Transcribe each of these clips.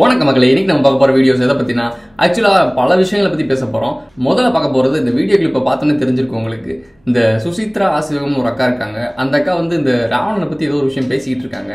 வணக்க மக்களே. இன்னைக்கு நம்ம பார்க்க போற வீடியோஸ் எதை பத்தினா ஆக்சுவலா பல விஷயங்களை பத்தி பேச போறோம். முதல்ல பார்க்க போறது இந்த வீடியோ கிளிப்பை பார்த்தோன்னே தெரிஞ்சிருக்கும் உங்களுக்கு. இந்த சுசித்ரா ஆசிரியம் ஒரு அக்கா இருக்காங்க. அந்த அக்கா வந்து இந்த ராவணனை பத்தி ஏதோ ஒரு விஷயம் பேசிக்கிட்டு இருக்காங்க.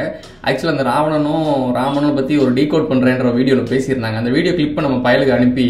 ஆக்சுவலா அந்த ராவணனும் ராமனும் பத்தி ஒரு டீகோட் பண்றேன்ற வீடியோல பேசியிருந்தாங்க. அந்த வீடியோ கிளிப்பை நம்ம பயலுக்கு அனுப்பி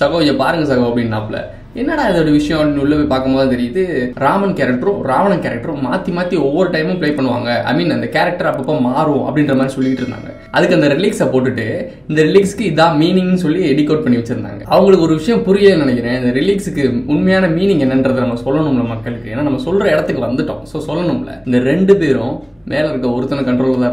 சகோ இங்க பாருங்க சகோ அப்படின்னாப்ல என்னடா இதோட விஷயம் அப்படின்னு உள்ள போய் பார்க்கும்போது தெரியுது ராமன் கேரக்டரும் ராவணன் கேரக்டரும் மாத்தி மாத்தி ஒவ்வொரு டைமும் ப்ளே பண்ணுவாங்க. ஐ மீன் அந்த கேரக்டர் அப்பப்போ மாறும் அப்படின்ற மாதிரி சொல்லிட்டு இருந்தாங்க. அதுக்கு அந்த ரிலீக்ஸை போட்டுட்டு இந்த ரிலீக்ஸ்க்கு இதான் மீனிங்னு சொல்லி எடிகோட் பண்ணி வச்சிருந்தாங்க. அவங்களுக்கு ஒரு விஷயம் புரிய நினைக்கிறேன். இந்த ரிலீக்ஸுக்கு உண்மையான மீனிங் என்னன்றதை நம்ம சொல்லணும்ல மக்களுக்கு. ஏன்னா நம்ம சொல்ற இடத்துக்கு வந்துட்டோம். ஸோ சொல்லணும்ல. இந்த ரெண்டு பேரும் மேல இருக்க ஒருத்தனை கண்ட்ரோல் தான்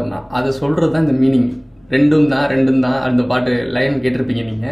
இருந்தான். அதை சொல்றது தான் இந்த மீனிங் ரெண்டும் தான் ரெண்டும் தான். அந்த பாட்டு லைன் கேட்டிருப்பீங்க நீங்க.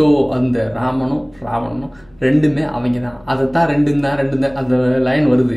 ஸோ அந்த ராமனும் ராவணனும் ரெண்டுமே அவங்க தான் அதைத்தான் ரெண்டும் தான் ரெண்டும் தான் அந்த லைன் வருது.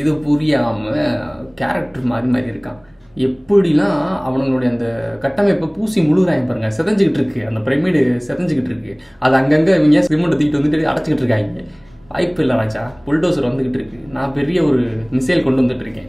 இது புரியாமல் கேரக்டர் மாறி மாறி இருக்கான். எப்படிலாம் அவனுங்களுடைய அந்த கட்டமைப்பை பூசி முழுகிறாங்க பாருங்க. செதஞ்சிக்கிட்டு இருக்கு. அந்த பிரமிடு செதஞ்சிக்கிட்டு இருக்கு. அது அங்கங்கே இவங்க சிமெண்ட் தூக்கிட்டு வந்துட்டு அடைச்சிக்கிட்டு இருக்காங்க. வாய்ப்பு இல்லை ராஜா. புல்டோசர் வந்துக்கிட்டு இருக்கு. நான் பெரிய ஒரு மிசைல் கொண்டு வந்துட்டு இருக்கேன்.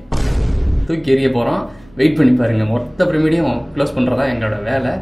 தூக்கி எறிய போகிறோம் வெயிட் பண்ணி பாருங்க. மொத்த பிரமிடையும் க்ளோஸ் பண்ணுறதா எங்களோட வேலை.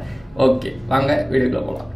ஓகே வாங்க வீடியோக்குள்ளே போகலாம்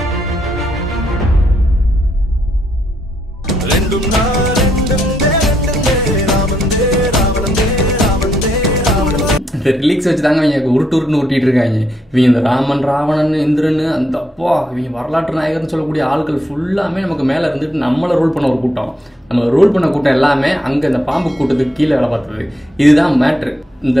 இந்த ரிலீக்ஸ் வச்சு தாங்க இவங்க உருட்டு உருட்டுன்னு உருட்டிட்டு இருக்காங்க. இவங்க இந்த ராமன் ராவணன் இந்திரன் அந்த அப்பா இவங்க வரலாற்று நாயகர்னு சொல்லக்கூடிய ஆட்கள் ஃபுல்லாமே நமக்கு மேலே இருந்துட்டு நம்மளை ரூல் பண்ண ஒரு கூட்டம். நம்ம ரூல் பண்ண கூட்டம் எல்லாமே அங்கே இந்த பாம்பு கூட்டத்துக்கு கீழே வேலை பார்த்தது. இதுதான் மேட்ரு இந்த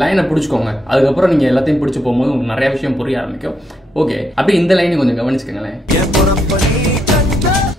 லைனை பிடிச்சிக்கோங்க. அதுக்கப்புறம் நீங்கள் எல்லாத்தையும் பிடிச்சி போகும்போது உங்களுக்கு நிறைய விஷயம் புரிய ஆரம்பிக்கும். ஓகே அப்படியே இந்த லைனை கொஞ்சம் கவனிச்சுக்கோங்களேன்.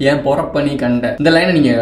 ஏன் பிறப்ப நீ கண்ட. இந்த லைனை நீங்க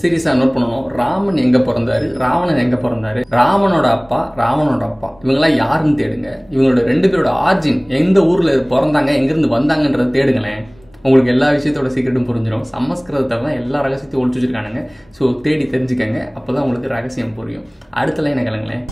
சீரியஸா நோட் பண்ணணும். ராமன் எங்க பிறந்தாரு? ராவணன் எங்க பிறந்தாரு? ராமனோட அப்பா ராவணோட அப்பா. இவங்கெல்லாம் யாருன்னு தேடுங்க. இவங்களோட ரெண்டு பேரோட ஆர்ஜின் எந்த ஊர்ல பிறந்தாங்க எங்கிருந்து வந்தாங்கன்றத தேடுங்களேன். உங்களுக்கு எல்லா விஷயத்தோட சீக்கிரட்டும் புரிஞ்சிடும் சமஸ்கிருதத்தை தான் எல்லா ரகசியத்தையும் ஒழிச்சு வச்சிருக்கானுங்க. ஸோ தேடி தெரிஞ்சுக்கங்க. அப்பதான் உங்களுக்கு ரகசியம் புரியும். அடுத்த லைனை கிளங்களேன்.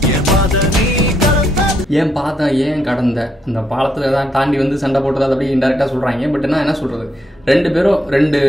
ஏன் பார்த்தேன் ஏன் கடந்த? அந்த பாலத்தில் தான் தாண்டி வந்து சண்டை போட்டது அப்படி இன்டெரக்டாக சொல்கிறாங்க பட் என்ன என்ன சொல்கிறது ரெண்டு பேரும் ரெண்டு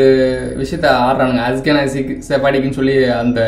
விஷயத்த ஆடுறானுங்க. அஸ்கனாசிக் செப்பாடிக்குன்னு சொல்லி அந்த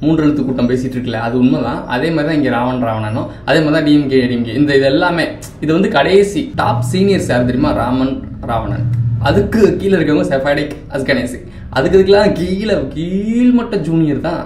மூன்று எழுத்து கூட்டம் பேசிட்டு இருக்குல்ல அது உண்மைதான். அதே மாதிரி தான் இங்கே ராவன் ராவணனும் அதே மாதிரி தான் டிஎம்கே டிஎம்கே இந்த இது எல்லாமே இது வந்து கடைசி டாப் சீனியர்ஸ் யார் தெரியுமா? ராமன் ராவணன். அதுக்கு கீழே இருக்கவங்க செஃபாடிக் அஸ்கனேசிக் அதுக்கு இதுக்கெல்லாம் கீழே கீழ்மட்ட ஜூனியர் தான்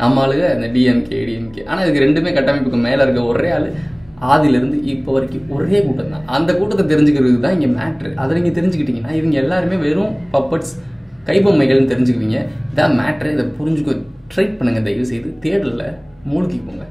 நம்ம ஆளுக இந்த டிஎம்கே டிஎம்கே ஆனால் இதுக்கு ரெண்டுமே கட்டமைப்புக்கு மேலே இருக்க ஒரே ஆள் ஆதியிலேருந்து இப்போ வரைக்கும் ஒரே கூட்டம் தான் அந்த கூட்டத்தை தெரிஞ்சுக்கிறதுக்கு தான் இங்கே மேட்ரு அதை நீங்கள் தெரிஞ்சுக்கிட்டீங்கன்னா இவங்க எல்லாருமே வெறும் பப்பட்ஸ் கைபொம்மைகள்னு தெரிஞ்சுக்குவீங்க. இதான் மேட்ரு இதை புரிஞ்சுக்க ட்ரை பண்ணுங்க தயவு செய்து. தேடலில் மூழ்கி போங்க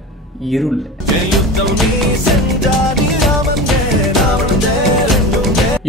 இருள் யுத்தம்.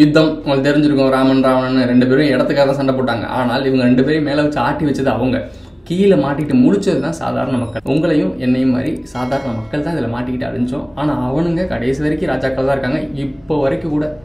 யுத்தம் உங்களுக்கு தெரிஞ்சிருக்கும் ராமன் ராவணன் ரெண்டு பேரும் இடத்துக்காக தான் சண்டை போட்டாங்க. ஆனால் இவங்க ரெண்டு பேரையும் மேலே வச்சு ஆட்டி வச்சது அவங்க. கீழே மாட்டிட்டு முடிச்சது தான் சாதாரண மக்கள். உங்களையும் என்னையும் மாதிரி சாதாரண மக்கள் தான் இதில் மாட்டிக்கிட்டு அழிஞ்சோம். ஆனால் அவனுங்க கடைசி வரைக்கும் ராஜாக்கள் தான் இருக்காங்க. இப்போ வரைக்கும் கூட.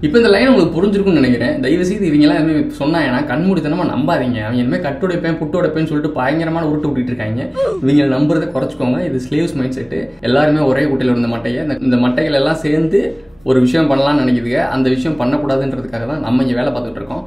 இப்போ இந்த லைன் உங்களுக்கு புரிஞ்சிருக்கும்னு நினைக்கிறேன். தயவு செய்து இவங்கெல்லாம் எதுவுமே சொன்னா ஏன்னா கண்மூடித்தனமா நம்பாதீங்க. அவங்க இனிமேல் கட்டுடைப்பேன் புட்டுடைப்பேன்னு சொல்லிட்டு பயங்கரமான உருட்டு விட்டுட்டு இருக்காங்க. இவங்க நம்புறதை குறைச்சிக்கோங்க. இது ஸ்லேவ்ஸ் மைண்ட் செட்டு எல்லாருமே ஒரே கூட்டையில் இருந்த மட்டையை இந்த- இந்த மட்டைகள் எல்லாம் சேர்ந்து ஒரு விஷயம் பண்ணலாம்னு நினைக்குதுங்க அந்த விஷயம் பண்ணக்கூடாதுன்றதுக்காக தான் நம்ம இங்கே வேலை பார்த்துட்டு இருக்கோம்.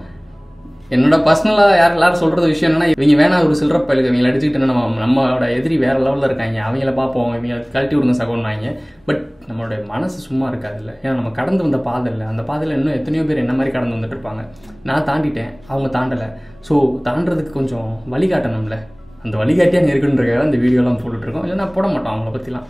என்னோட பர்சனலாக யார் எல்லாரும் சொல்கிறது விஷயம் என்னன்னா இவங்க வேணா ஒரு சில்லற பயிலுக்கு இவங்களை அடிச்சுக்கிட்டு நம்ம நம்மளோட எதிரி வேற லெவலில் இருக்காங்க அவங்கள பார்ப்போம் இவங்க கழட்டி விடுங்க சகோன்னாங்க பட் நம்மளுடைய மனசு சும்மா இருக்காதுல்ல. ஏன்னா நம்ம கடந்து வந்த பாதை இல்லை. அந்த பாதையில் இன்னும் எத்தனையோ பேர் என்ன மாதிரி கடந்து வந்துட்டு இருப்பாங்க. நான் தாண்டிட்டேன். அவங்க தாண்டலை. ஸோ தாண்டதுக்கு கொஞ்சம் வழிகாட்டணும்ல. அந்த வழிகாட்டியாக இருக்குன்றக்காக அந்த வீடியோலாம் போட்டுட்ருக்கோம் இல்லைன்னா போட மாட்டோம் அவங்கள பற்றிலாம்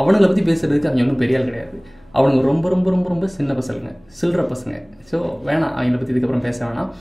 அவனுங்களை பற்றி பேசுறதுக்கு அவங்க ஒன்றும் பெரிய ஆள் கிடையாது. அவனுங்க ரொம்ப ரொம்ப ரொம்ப ரொம்ப சின்ன பசங்க சில்லற பசங்க. ஸோ வேணாம் அவங்கள பற்றி இதுக்கப்புறம் பேச வேணாம்.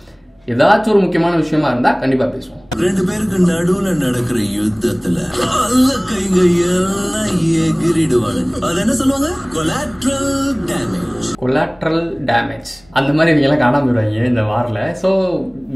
ஏதாச்சும் ஒரு முக்கியமான விஷயமா இருந்தால் கண்டிப்பாக பேசுவோம். ரெண்டு பேருக்கு நடுவுல நடக்கிற யுத்தத்துல அல்ல கைங்க எல்லாம் எகிரிடுவானுங்க. அது என்ன சொல்லுவாங்க? கொலாட்ரல் டேமேஜ் கொலாட்ரல் டேமேஜ் அந்த மாதிரி இவங்கெல்லாம் காணாம போயிடுவாங்க இந்த வாரில். ஸோ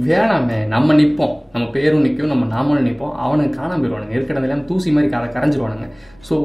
வேணாமே நம்ம நிற்போம் நம்ம பேரும் நிற்கும் நம்ம நாமளும் நிற்போம் அவனுக்கு காணாம போயிடுவானுங்க. இருக்கிறது எல்லாம் தூசி மாதிரி கரை கரைஞ்சிருவானுங்க. ஸோ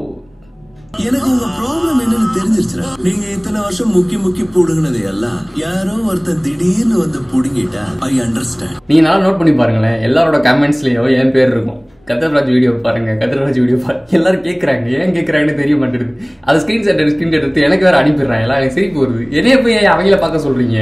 எனக்கு உங்க ப்ராப்ளம் என்னன்னு தெரிஞ்சிருச்சுடா. நீங்க இத்தனை வருஷம் முக்கி முக்கி புடுங்கினது எல்லாம் யாரோ ஒருத்தன் திடீர்னு வந்து புடுங்கிட்டா ஐ அண்டர்ஸ்டாண்ட் நீங்க நல்லா நோட் பண்ணி பாருங்களேன். எல்லாரோட கமெண்ட்ஸ்லயோ என் பேர் இருக்கும். கதர்ராஜ் வீடியோ பாருங்க கதர்ராஜ் வீடியோ பாருங்க எல்லாரும் கேட்குறாங்க ஏன் கேட்குறாங்கன்னு தெரிய மாட்டேங்குது அது ஸ்க்ரீன் ஷாட் எடுத்து ஸ்க்ரீன் எடுத்து எனக்கு வேற அனுப்பிடுறாங்க எல்லாம் எனக்கு சிரிப்பு வருது. என்னைய போய் அவங்கள பார்க்க சொல்றீங்க?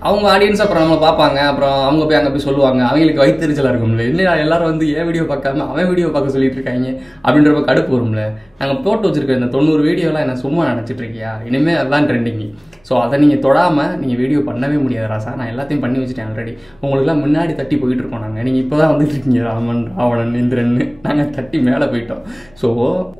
அவங்க ஆடியன்ஸ் அப்புறம் நம்மளை பார்ப்பாங்க. அப்புறம் அவங்க போய் அங்கே போய் சொல்லுவாங்க. அவங்களுக்கு வயிற்றுச்சலாக இருக்கும்ல இல்லை எல்லாரும் வந்து ஏன் வீடியோ பார்க்காம அவன் வீடியோ பார்க்க சொல்லிட்டு இருக்காங்க? அப்படின்றப்ப கடுப்பு வரும்ல. நாங்கள் போட்டு வச்சிருக்க இந்த தொண்ணூறு வீடியோலாம் என்ன சும்மா நினச்சிட்டு இருக்கியா? இனிமேல் அதுதான் ட்ரெண்டிங் ஸோ அதை நீங்கள் தொடாமல் நீங்கள் வீடியோ பண்ணவே முடியாது ராசா. நான் எல்லாத்தையும் பண்ணி வச்சுட்டேன் ஆல்ரெடி உங்களுக்குலாம் முன்னாடி தட்டி போயிட்டு இருக்கோம் நாங்கள் நீங்கள் இப்போ தான் வந்துட்டு இருக்கீங்க ராமன் ராவணன் இந்திரன். நாங்கள் தட்டி மேலே போயிட்டோம். ஸோ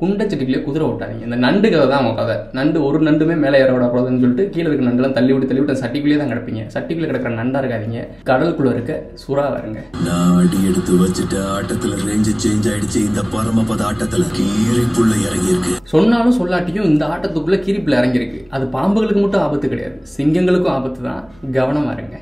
குண்டச்சட்டிக்குள்ளே குதிரை விட்டாதீங்க இந்த நண்டு கதை தான் அவங்க கதை. நண்டு ஒரு நண்டுமே மேலே ஏற விடக்கூடாதுன்னு சொல்லிட்டு கீழே இருக்க நண்டுலாம் தள்ளி விட்டு தள்ளி விட்டு சட்டிக்குள்ளேயே தான் கிடப்பீங்க. சட்டிக்குள்ளே கிடக்கிற நண்டா இருக்காதீங்க. கடலுக்குள்ளே இருக்க சுறா வருங்க. நான் அடி எடுத்து வச்சுட்டு ஆட்டத்தில் ரேஞ்சு சேஞ்ச் ஆயிடுச்சு. இந்த பரமபத ஆட்டத்தில் கீரிப்புள்ள இறங்கி இறங்கியிருக்கு. சொன்னாலும் சொல்லாட்டியும் இந்த ஆட்டத்துக்குள்ள கீரிப்பில் இறங்கியிருக்கு. அது பாம்புகளுக்கு மட்டும் ஆபத்து கிடையாது. சிங்கங்களுக்கும் ஆபத்து தான். கவனமா இருங்க.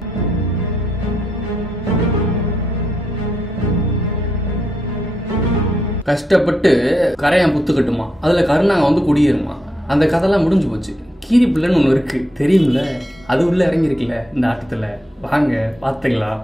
கஷ்டப்பட்டு கரையான் புத்து கட்டுமா? அதுல கருணாங்க வந்து குடியேறுமா? அந்த கதைலாம் முடிஞ்சு போச்சு. கீரி பிள்ளைன்னு ஒன்று இருக்கு. தெரியும்ல? அது உள்ள இறங்கியிருக்குல்ல இந்த ஆட்டத்துல? வாங்க பார்த்துக்கலாம்.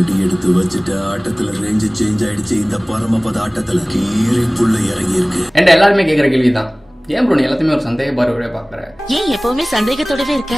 அடி எடுத்து வச்சுட்ட ஆட்டத்துல ரேஞ்சு சேஞ்ச் ஆயிடுச்சு. இந்த பரமபத ஆட்டத்துல கீரிப்புள்ள இறங்கி இருக்கு என்கிட்ட எல்லாருமே கேட்குற கேள்வி தான் ஏன் ப்ரோ நீ எல்லாத்தையுமே ஒரு சந்தேக பார்வையோட பார்க்குற ஏன் எப்பவுமே சந்தேகத்தோடவே இருக்க?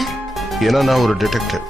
ஏன்னா நான் ஒரு டிடெக்டிவ்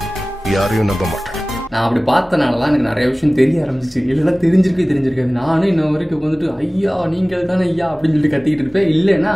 யாரையும் நம்ப மாட்டேன். நான் அப்படி பார்த்தனால தான் எனக்கு நிறைய விஷயம் தெரிய ஆரம்பிச்சிச்சு. இல்லைன்னா தெரிஞ்சிருக்கே தெரிஞ்சிருக்காது. நானும் இன்ன வரைக்கும் வந்துட்டு ஐயா நீங்கள் தானே ஐயா? அப்படின்னு சொல்லிட்டு கத்திக்கிட்டு இருப்பேன். இல்லைன்னா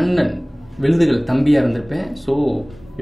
அண்ணன் விழுதுகள் தம்பியாக இருந்திருப்பேன். ஸோ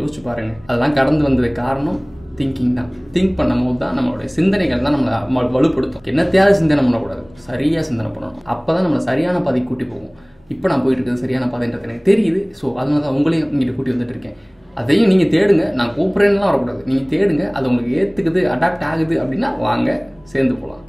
யோசிச்சு பாருங்க. அதெல்லாம் கடந்து வந்ததுக்கு காரணம் திங்கிங் தான். திங்க் பண்ணும்போது தான் நம்மளுடைய சிந்தனைகள் தான் நம்மளை ம- வலுப்படுத்தும். தேவை சிந்தனை பண்ணக்கூடாது. சரியாக சிந்தனை பண்ணணும். அப்போ தான் நம்மளை சரியான பாதைக்கு கூட்டி போகும். இப்போ நான் போயிட்டு இருக்கிறது சரியான பாதைன்றது எனக்கு தெரியுது. ஸோ அதனால தான் உங்களையும் இங்கிட்ட கூட்டி வந்துட்டு இருக்கேன் அதையும் நீங்கள் தேடுங்க. நான் கூப்பிட்றேன்னுலாம் வரக்கூடாது. நீங்கள் தேடுங்க. அது உங்களுக்கு ஏற்றுக்குது அடாப்ட் ஆகுது அப்படின்னா வாங்க சேர்ந்து போகலாம்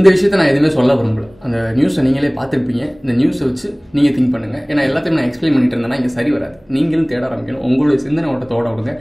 இந்த விஷயத்தை நான் எதுவுமே சொல்ல விரும்பல. அந்த நியூஸை நீங்களே பார்த்துருப்பீங்க. இந்த நியூஸை வச்சு நீங்கள் திங்க் பண்ணுங்கள் ஏன்னா எல்லாத்தையும் நான் எக்ஸ்பிளைன் பண்ணிட்டு இருந்தேன்னா இங்கே சரி வராது. நீங்களும் தேட ஆரம்பிக்கணும். உங்களுடைய சிந்தனை ஓட்டத்தோட விடுங்க.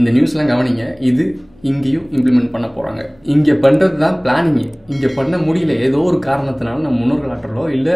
இந்த நியூஸ்லாம் கவனிங்க. இது இங்கேயும் இம்ப்ளிமெண்ட் பண்ண போகிறாங்க இங்கே பண்ணுறது தான் பிளானிங்கு இங்கே பண்ண முடியல ஏதோ ஒரு காரணத்தினால நம்ம முன்னோர்கள் ஆற்றலோ இல்லை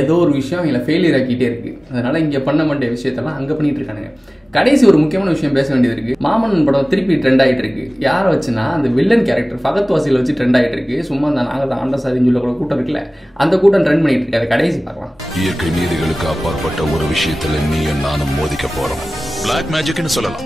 ஏதோ ஒரு விஷயம் அவங்கள ஃபெயிலியர் ஆக்கிட்டே இருக்கு. அதனால இங்கே பண்ண வேண்டிய விஷயத்தெல்லாம் அங்கே பண்ணிட்டு இருக்கானுங்க. கடைசி ஒரு முக்கியமான விஷயம் பேச வேண்டியது இருக்கு. மாமன் படம் திருப்பி ட்ரெண்ட் ஆகிட்டு இருக்கு. யாரை வச்சுன்னா அந்த வில்லன் கேரக்டர் ஃபகத் வாசியில் வச்சு ட்ரெண்ட் ஆகிட்டு இருக்கு. சும்மா அந்த நாங்கள் தான் ஆண்ட சாதின்னு சொல்ல கூட கூட்டம் இருக்குல்ல அந்த கூட்டம் ட்ரெண்ட் பண்ணிட்டு இருக்கு. அதை கடைசி பார்க்கலாம். இயற்கை நீதிகளுக்கு அப்பாற்பட்ட ஒரு விஷயத்துல நீயும் நானும் மோதிக்க போறோம். பிளாக் மேஜிக்னு சொல்லலாம்.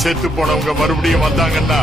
செத்து போனவங்க மறுபடியும் வந்தாங்கன்னா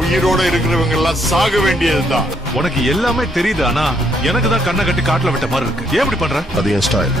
உயிரோட இருக்கிறவங்க எல்லாம் சாக வேண்டியதுதான். உனக்கு எல்லாமே தெரியுது ஆனா எனக்கு தான் கண்ணை கட்டி காட்டுல விட்ட மாதிரி இருக்கு. ஏன் இப்படி பண்ற? அது என் ஸ்டைல்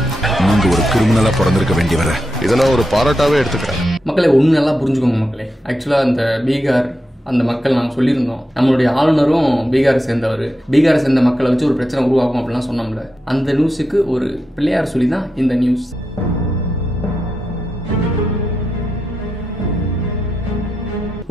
நீங்க ஒரு கிரிமினலா பிறந்திருக்க வேண்டியவர. இதை நான் ஒரு பாராட்டாவே எடுத்துக்கிறேன். மக்களை ஒன்று நல்லா புரிஞ்சுக்கோங்க மக்களே. ஆக்சுவலாக அந்த பீகார் அந்த மக்கள் நாங்கள் சொல்லியிருந்தோம். நம்மளுடைய ஆளுநரும் பீகாரை சேர்ந்தவர். பீகாரை சேர்ந்த மக்களை வச்சு ஒரு பிரச்சனை உருவாகும் அப்படிலாம் சொன்னோம்ல. அந்த நியூஸுக்கு ஒரு பிள்ளையார் சொல்லி தான் இந்த நியூஸ்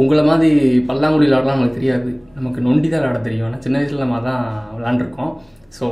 உங்களை மாதிரி பல்லாங்குழி விளாடலாம் நமக்கு தெரியாது. நமக்கு நொண்டி தான் விளாட தெரியும். ஆனால் சின்ன வயசில் நம்ம தான் விளாண்டுருக்கோம் ஸோ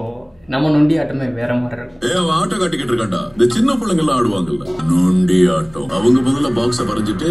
நம்ம நொண்டி ஆட்டமே வேற மாதிரி இருக்கும் ஏ ஆட்டம் காட்டிக்கிட்டு இருக்கான்டா. இந்த சின்ன பிள்ளைங்க எல்லாம் ஆடுவாங்கல்ல. நொண்டி ஆட்டம். அவங்க முதல்ல பாக்ஸை வரைஞ்சிட்டு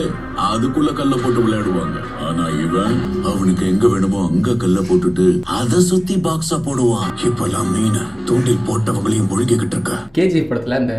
அதுக்குள்ள கல்ல போட்டு விளையாடுவாங்க. ஆனா இவன் அவனுக்கு எங்க வேணுமோ அங்க கல்ல போட்டுட்டு அத சுத்தி பாக்ஸா போடுவான் இப்பெல்லாம் மீன் தூண்டில் போட்டவங்களையும் முழுகிக்கிட்டு இருக்க. கேஜிஎஃப் படத்தில் அந்த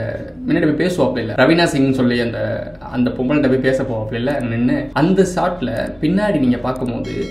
முன்னாடி போய் பேசுவாப்ல இல்ல? ரவீனா சிங்னு சொல்லி அந்த அந்த பொம்பளை போய் பேச போவாப்ல இல்ல? நின்று அந்த ஷாட்டில் பின்னாடி நீங்கள் பார்க்கும்போது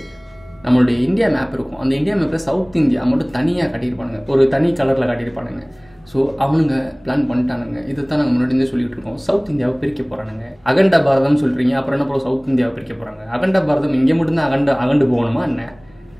நம்மளுடைய இந்தியா மேப் இருக்கும். அந்த இந்தியா மேப்பில் சவுத் இந்தியா மட்டும் தனியாக காட்டியிருப்பானுங்க. ஒரு தனி கலரில் காட்டியிருப்பானுங்க. ஸோ அவனுங்க பிளான் பண்ணிட்டானுங்க. இதைத்தான் நாங்கள் முன்னாடி இருந்தே சொல்லிட்டு இருக்கோம் சவுத் இந்தியாவை பிரிக்க போகிறானுங்க அகண்ட பாரதம் சொல்கிறீங்க அப்புறம் என்ன போல சவுத் இந்தியாவை பிரிக்க போகிறாங்க அகண்ட பாரதம் இங்கே மட்டும்தான் அகண்ட அகண்டு போகணுமா என்ன?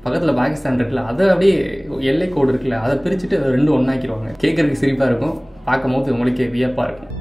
பக்கத்தில் பாகிஸ்தான் இருக்குல்ல அதை அப்படியே எல்லை கோடு இருக்குல்ல அதை பிரிச்சுட்டு அதை ரெண்டும் ஒன்றாக்கிடுவாங்க கேட்குறதுக்கு சிரிப்பாக இருக்கும். பார்க்கும்போது உங்களுக்கே வியப்பாக இருக்கும்.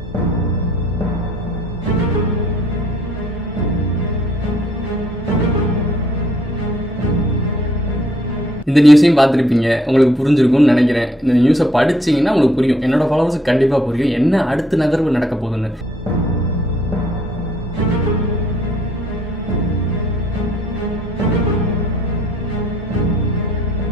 இந்த நியூஸையும் பார்த்துருப்பீங்க. உங்களுக்கு புரிஞ்சிருக்கும்னு நினைக்கிறேன். இந்த நியூஸை படிச்சீங்கன்னா உங்களுக்கு புரியும். என்னோட ஃபாலோவர்ஸ் கண்டிப்பாக புரியும். என்ன அடுத்த நகர்வு நடக்க போகுதுன்னு.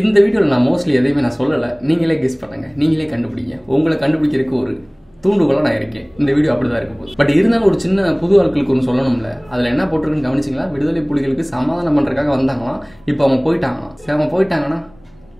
இந்த வீடியோவில் நான் மோஸ்ட்லி எதையுமே நான் சொல்லலை. நீங்களே கெஸ் பண்ணுங்க. நீங்களே கண்டுபிடிங்க. உங்களை கண்டுபிடிக்கிறதுக்கு ஒரு தூண்டுகோலாக நான் இருக்கேன். இந்த வீடியோ அப்படி தான் இருக்க போகுது. பட் இருந்தாலும் ஒரு சின்ன புது ஆட்களுக்கு ஒன்று சொல்லணும்ல. அதில் என்ன போட்டிருக்குன்னு கவனிச்சிங்களா? விடுதலை புலிகளுக்கு சமாதானம் பண்ணுறதுக்காக வந்தாங்களாம். இப்போ அவங்க போயிட்டாங்களாம். சரி அவங்க போயிட்டாங்கன்னா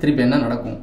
திருப்பி என்ன நடக்கும்?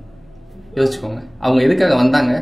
யோசிச்சுக்கோங்க. அவங்க எதுக்காக வந்தாங்க?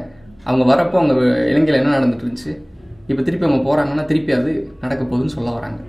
அவங்க வரப்போ அவங்க இலங்கையில் என்ன நடந்துட்டு இருந்துச்சு? இப்போ திருப்பி அவங்க போகிறாங்கன்னா திருப்பி அது நடக்க போகுதுன்னு சொல்ல வராங்க.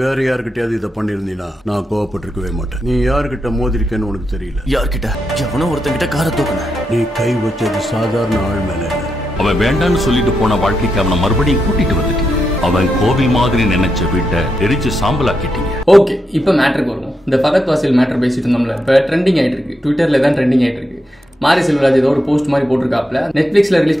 வேற யாருக்கிட்டயாவது இதை பண்ணியிருந்தீனா நான் கோவப்பட்டிருக்கவே மாட்டேன். நீ யாருக்கிட்ட மோதிருக்கேன்னு உனக்கு தெரியல. யார்கிட்ட? எவனோ ஒருத்தங்கிட்ட காரை தூக்குன. நீ கை வச்சது சாதாரண ஆள் மேல இல்ல. அவன் வேண்டான்னு சொல்லிட்டு போன வாழ்க்கைக்கு அவனை மறுபடியும் கூட்டிட்டு வந்துட்டீங்க. அவன் கோவில் மாதிரி நினைச்ச வீட்டை எரிச்சு சாம்பலாக்கிட்டீங்க ஓகே இப்போ மேட்ருக்கு வருவோம். இந்த பகத் வாசில் மேட்டர் பேசிட்டு இருந்தோம்ல இப்போ ட்ரெண்டிங் ஆயிட்டு இருக்கு. ட்விட்டரில் தான் ட்ரெண்டிங் ஆயிட்டு இருக்கு. மாரி செல்வராஜ் ஏதோ ஒரு போஸ்ட் மாதிரி போட்டிருக்காப்ல நெட்ஃப்ளிக்ஸில் ரிலீஸ்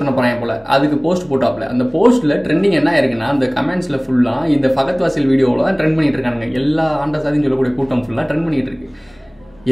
பண்ண போறாங்க போல. அதுக்கு போஸ்ட் போட்டாப்ல அந்த போஸ்ட்டில் ட்ரெண்டிங் என்ன இருக்குன்னா அந்த கமெண்ட்ஸில் ஃபுல்லாக இந்த ஃபகத் வாசல் வீடியோவில் தான் ட்ரெண்ட் பண்ணிட்டு இருக்காங்க எல்லா ஆண்டசாதின்னு சொல்லக்கூடிய கூட்டம் ஃபுல்லாக ட்ரெண்ட் பண்ணிட்டு இருக்கு.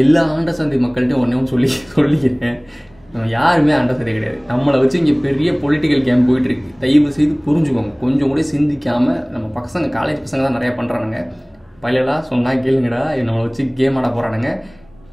எல்லா ஆண்டசாந்தி மக்கள்கிட்ட ஒன்றும் சொல்லி சொல்லிக்கிறேன். யாருமே ஆண்ட கிடையாது. நம்மளை வச்சு இங்கே பெரிய பொலிட்டிக்கல் கேம் போயிட்டு இருக்கு. தயவு செய்து புரிஞ்சுக்கோங்க. கொஞ்சம் கூட சிந்திக்காமல் நம்ம பசங்க காலேஜ் பசங்க தான் நிறையா பண்ணுறானுங்க பழையலா சொன்னால் கேளுங்கடா. நம்மளை வச்சு கேம் ஆட போகிறானுங்க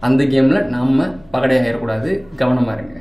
அந்த கேமில் நம்ம பகடையாகிடக்கூடாது கவனமாக இருங்க.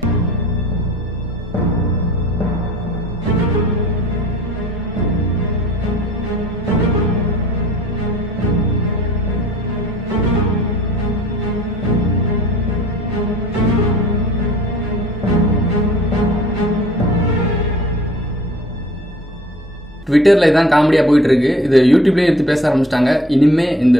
ட்விட்டரில் இதான் காமெடியாக போயிட்டு இருக்கு. இது யூடியூப்லேயே எடுத்து பேச ஆரம்பிச்சிட்டாங்க. இனிமே இந்த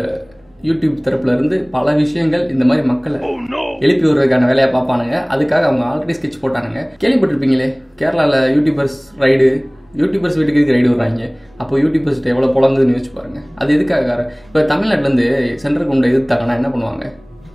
யூடியூப் தரப்புல இருந்து பல விஷயங்கள் இந்த மாதிரி மக்களை எழுப்பி விடுறதுக்கான வேலையை பார்ப்பானுங்க. அதுக்காக அவங்க ஆல்ரெடி ஸ்கெட்ச் போட்டானுங்க. கேள்விப்பட்டிருப்பீங்களே? கேரளாவில் யூடியூபர்ஸ் ரைடு யூடியூபர்ஸ் வீட்டுக்கு இதுக்கு ரைடு விடுறாங்க? அப்போ யூடியூபர்ஸ்கிட்ட எவ்வளோ புலங்குதுன்னு யோசிச்சு பாருங்க. அது எதுக்காக இப்போ தமிழ்நாட்டிலேருந்து சென்ட்ரல் கொண்டு எதிர்த்தாங்கன்னா என்ன பண்ணுவாங்க?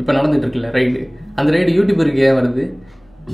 இப்போ நடந்துட்டு இருக்குல்ல ரைடு அந்த ரைடு யூடியூபருக்கு ஏன் வருது?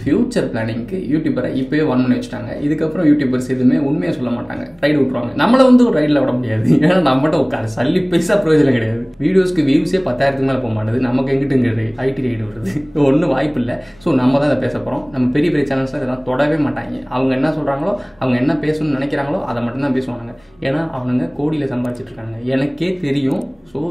ஃப்யூச்சர் பிளானிங்க்கு யூடியூபரை இப்போயே ஒன் பண்ணி வச்சுட்டாங்க. இதுக்கப்புறம் யூடியூபர்ஸ் எதுவுமே உண்மையாக சொல்ல மாட்டாங்க. ரைடு விட்ருவாங்க நம்மளை வந்து ஒரு ரைடில் விட முடியாது. ஏன்னா நம்மகிட்ட உட்காரு சல்லி பெருசாக பிரயோஜனம் கிடையாது. வீடியோஸ்க்கு வியூஸே பத்தாயிரத்துக்கு மேலே போக மாட்டேது நமக்கு எங்கிட்டு ஐடி ரைடு வருது. ஒன்றும் வாய்ப்பு இல்லை. ஸோ நம்ம தான் இதை பேச போகிறோம் நம்ம பெரிய பெரிய சேனல்ஸில் இதெல்லாம் தொடவே மாட்டாங்க. அவங்க என்ன சொல்கிறாங்களோ அவங்க என்ன பேசணும்னு நினைக்கிறாங்களோ அதை மட்டும்தான் பேசுவாங்க ஏன்னா அவனுங்க கோடியில் சம்பாதிச்சிட்டு இருக்காங்க எனக்கே தெரியும். ஸோ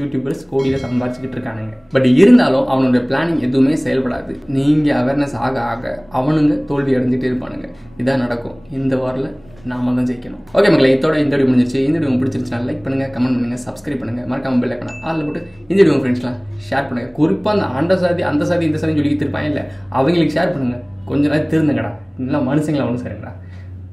யூடியூபர்ஸ் கோடியில் சம்பாதிச்சிக்கிட்டு இருக்கானுங்க. பட் இருந்தாலும் அவனுடைய பிளானிங் எதுவுமே செயல்படாது. நீங்கள் அவேர்னஸ் ஆக ஆக அவனுங்க தோல்வி அடைஞ்சிட்டே இருப்பானுங்க. இதான் நடக்கும். இந்த வாரில் நாம தான் ஜெயிக்கணும். ஓகே மக்களை இதோட இந்த வீடியோ முடிஞ்சிருச்சு. இந்த வீடியோ பிடிச்சிருச்சுனா லைக் பண்ணுங்கள் கமெண்ட் பண்ணுங்கள் சப்ஸ்கிரைப் பண்ணுங்கள் மறக்காம பெல் ஐக்கனை அதில் போட்டு இந்த வீடியோ ஃப்ரெண்ட்ஸ்லாம் ஷேர் பண்ணுங்க. குறிப்பாக அந்த அந்த சாதி அந்த சாதி இந்த சாதி சொல்லி திருப்பாங்க இல்லை அவங்களுக்கு ஷேர் பண்ணுங்க. கொஞ்ச நேரம் திருந்துங்கடா. இல்லை மனுஷங்களா ஒன்று சரிங்கடா.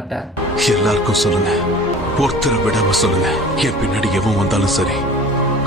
அட்டா எல்லாருக்கும் சொல்லுங்க. ஒருத்தரை விடாம சொல்லுங்க. என் பின்னாடி எவன் வந்தாலும் சரி.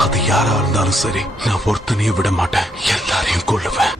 அது யாரா இருந்தாலும் சரி நான் ஒருத்தனையும் விட மாட்டேன். எல்லாரையும் கொள்ளுவேன்